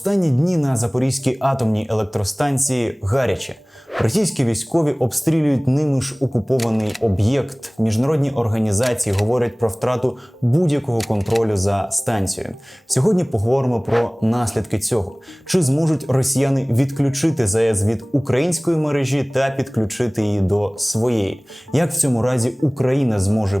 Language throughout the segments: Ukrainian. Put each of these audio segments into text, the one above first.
Останні дні на Запорізькій атомній електростанції гаряче. Російські військові обстрілюють ними ж окупований об'єкт. Міжнародні організації говорять про втрату будь-якого контролю за станцією. Сьогодні поговоримо про наслідки цього. Чи зможуть росіяни відключити ЗАЕС від української мережі та підключити її до своєї? Як в цьому разі Україна зможе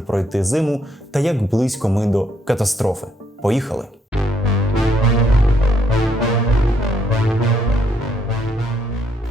пройти зиму, та як близько ми до катастрофи? Поїхали!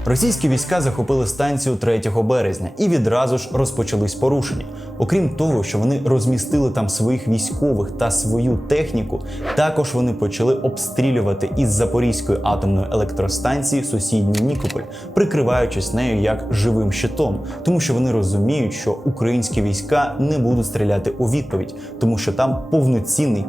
Російські війська захопили станцію 3 березня і відразу ж розпочались порушення. Окрім того, що вони розмістили там своїх військових та свою техніку, також вони почали обстрілювати із Запорізької атомної електростанції сусідній Нікополь, прикриваючись нею як живим щитом, тому що вони розуміють, що українські війська не будуть стріляти у відповідь, тому що там повноцінний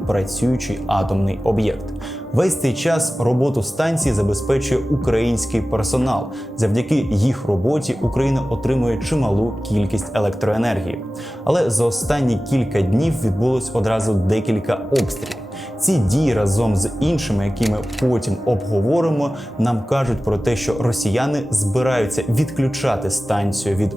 працюючий атомний об'єкт. Весь цей час роботу станції забезпечує український персонал. Завдяки їх роботі Україна отримує чималу кількість електроенергії. Але за останні кілька днів відбулось одразу декілька обстрілів. Ці дії разом з іншими, які ми потім обговоримо, нам кажуть про те, що росіяни збираються відключати станцію від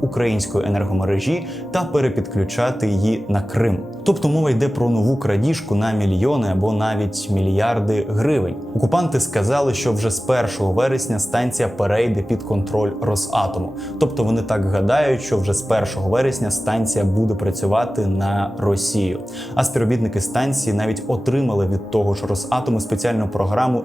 української енергомережі та перепідключати її на Крим. Тобто мова йде про нову крадіжку на мільйони або навіть мільярди гривень. Окупанти сказали, що вже з 1 вересня станція перейде під контроль Росатому. Тобто вони так гадають, що вже з 1 вересня станція буде працювати на Росію. А співробітники станції навіть отримали від того ж Росатому спеціальну програму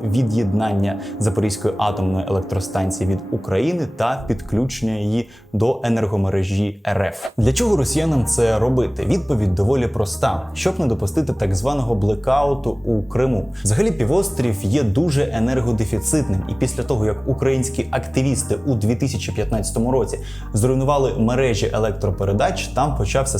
від'єднання Запорізької атомної електростанції від України та підключення її до енергомережі РФ. Для чого росіянам це робити? Відповідь доволі проста, щоб не допустити так званого блекауту у Криму. Взагалі, півострів є дуже енергодефіцитним, і після того як українські активісти у 2015 році зруйнували мережі електропередач, там почався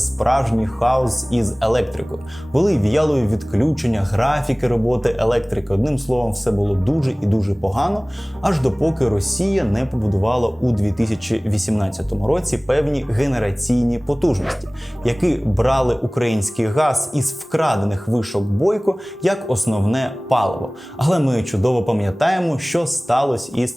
справжній хаос із електрикою. Були віялові відключення, графіки роботи електрики. Одним словом, все було дуже і дуже погано, аж допоки Росія не побудувала у 2018 році певні генераційні потужності, які брали український газ із вкрадених вишок бойко як основне паливо. Але ми чудово пам'ятаємо, що сталося із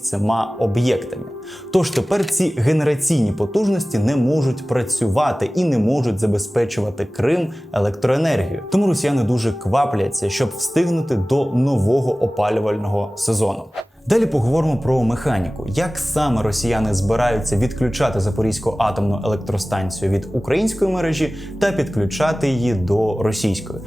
цими об'єктами. Тож тепер ці генераційні потужності не можуть працювати і не можуть забезпечувати Крим електроенергією. Тому росіяни дуже квапляться, щоб встигнути до нового опалювального сезону. Далі поговоримо про механіку, як саме росіяни збираються відключати Запорізьку атомну електростанцію від української мережі та підключати її до російської.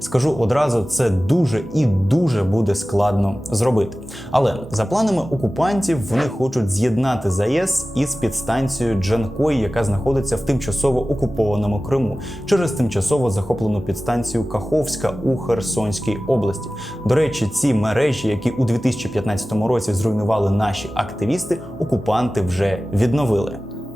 Скажу одразу, це дуже і дуже буде складно зробити. Але за планами окупантів вони хочуть з'єднати ЗАЕС із підстанцією Джанкой, яка знаходиться в тимчасово окупованому Криму, через тимчасово захоплену підстанцію Каховська у Херсонській області. До речі, ці мережі, які у 2015 році зруйнували наші активісти, окупанти вже відновили.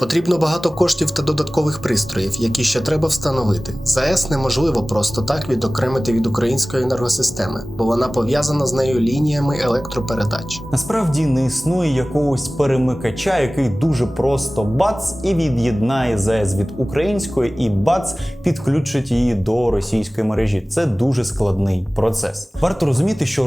Потрібно багато коштів та додаткових пристроїв, які ще треба встановити. ЗАЕС неможливо просто так відокремити від української енергосистеми, бо вона пов'язана з нею лініями електропередач. Насправді не існує якогось перемикача, який дуже просто бац і від'єднає ЗАЕС від української, і бац підключить її до російської мережі. Це дуже складний процес. Варто розуміти, що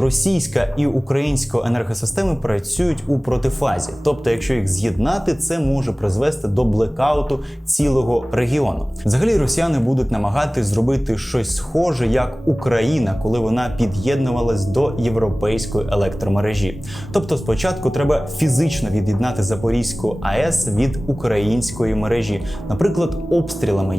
російська і українська енергосистеми працюють у протифазі, тобто, якщо їх з'єднати, це може призвести до блекауту цілого регіону. Взагалі, росіяни будуть намагатись зробити щось схоже, як Україна, коли вона під'єднувалась до європейської електромережі. Тобто, спочатку треба фізично від'єднати Запорізьку АЕС від української мережі, наприклад, обстрілами,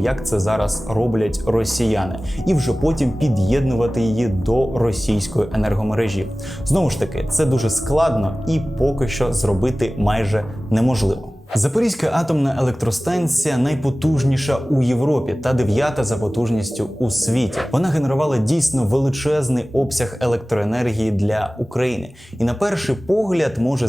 як це зараз роблять росіяни, і вже потім під'єднувати її до російської енергомережі. Знову ж таки, це дуже складно і поки що зробити майже неможливо. Запорізька атомна електростанція найпотужніша у Європі та дев'ята за потужністю у світі. Вона генерувала дійсно величезний обсяг електроенергії для України. І на перший погляд може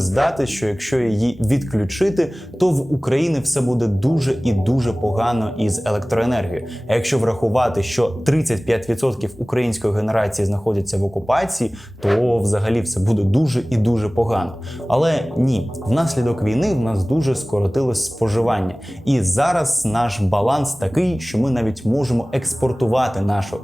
здати, що якщо її відключити, то в Україні все буде дуже і дуже погано із електроенергією. А якщо врахувати, що 35% української генерації знаходяться в окупації, то взагалі все буде дуже і дуже погано. Але ні, внаслідок війни в нас дуже скоротилось споживання. І зараз наш баланс такий, що ми навіть можемо експортувати нашу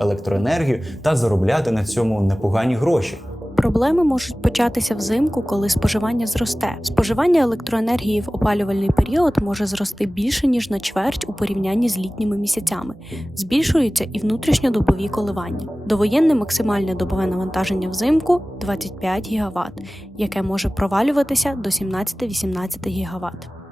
електроенергію та заробляти на цьому непогані гроші. Проблеми можуть початися взимку, коли споживання зросте. Споживання електроенергії в опалювальний період може зрости більше ніж на чверть у порівнянні з літніми місяцями. Збільшуються і внутрішньодобові коливання. Довоєнне максимальне добове навантаження взимку 25 ГВт, яке може провалюватися до 17-18 ГВт.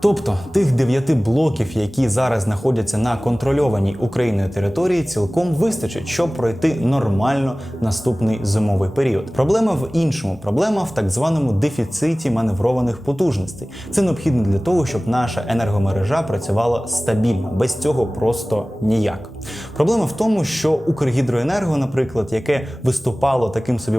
Тобто тих дев'яти блоків, які зараз знаходяться на контрольованій Україною території, цілком вистачить, щоб пройти нормально наступний зимовий період. Проблема в іншому. Проблема в так званому дефіциті маневрованих потужностей. Це необхідно для того, щоб наша енергомережа працювала стабільно. Без цього просто ніяк. Проблема в тому, що Укргідроенерго, наприклад, яке виступало таким собі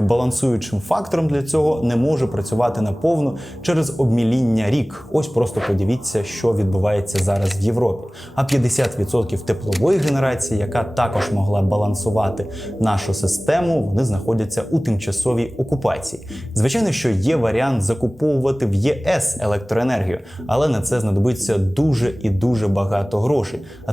балансуючим фактором для цього, не може працювати наповну через обміління рік. Ось просто подивіться, що відбувається зараз в Європі. А 50% теплової генерації, яка також могла балансувати нашу систему, вони знаходяться у тимчасовій окупації. Звичайно, що є варіант закуповувати в ЄС електроенергію, але на це знадобиться дуже і дуже багато грошей. А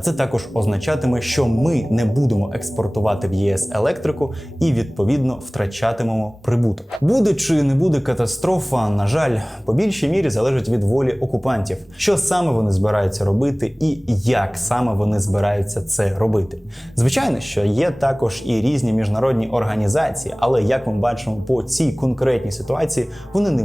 це також означатиме, що ми не будемо експортувати в ЄС електрику і відповідно втрачатимемо прибуток. Буде чи не буде катастрофа, на жаль, по більшій мірі залежить від волі окупантів, що саме вони збираються робити і як саме вони збираються це робити. Звичайно, що є також і різні міжнародні організації, але як ми бачимо по цій конкретній ситуації, вони не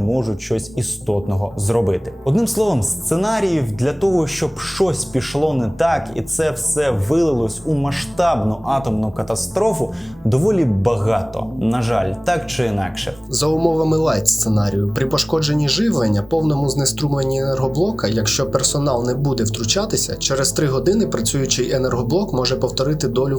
можуть щось істотного зробити. Одним словом, сценаріїв для того, щоб щось пішло не так, і це все вилилось у масштабну атомну катастрофу, доволі багато. На жаль, так чи інакше. За умовами лайт сценарію, при пошкодженні живлення, повному знеструмленні енергоблока, якщо персонал не буде втручатися, через 3 години працюючий енергоблок може повторити долю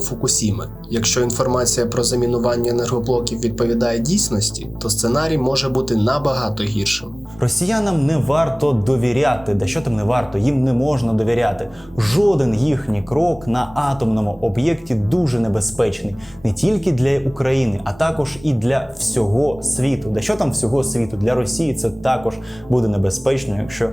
Фукусіми. Якщо інформація про замінування енергоблоків відповідає дійсності, то сценарій може бути набагато гіршим. Росіянам не варто довіряти, да що там не варто, їм не можна довіряти. Жоден їхній крок на атомному об'єкті дуже небезпечний не тільки для України, а також і для всього світу. Да що там всього світу? Для Росії це також буде небезпечно, якщо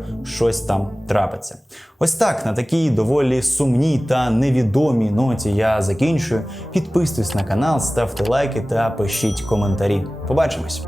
щось там трапиться. Ось так на такій доволі сумній та невідомій ноті я закінчую. Підписуйтесь на канал, ставте лайки та пишіть коментарі. Побачимось!